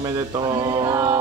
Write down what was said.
おめでとう。